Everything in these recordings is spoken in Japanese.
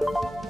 you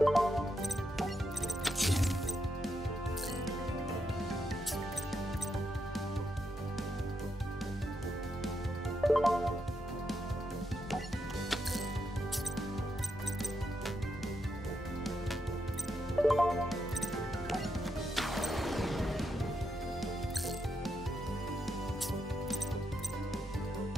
you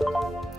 Thank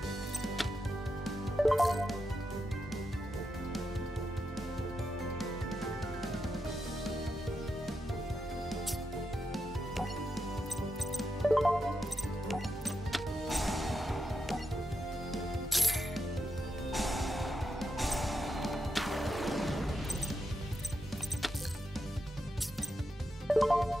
you